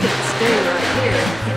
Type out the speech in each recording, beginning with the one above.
right here.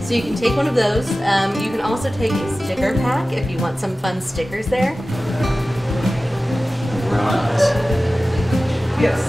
So you can take one of those. Um, you can also take a sticker pack if you want some fun stickers there. Yes.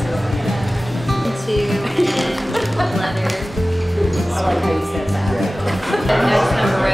Two and leather. I like how you said that. Next time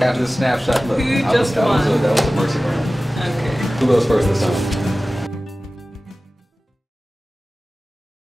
After the snapshot, look. Who I was- just uh, that was a- won? That was a mercy round. Okay. Who goes first this time?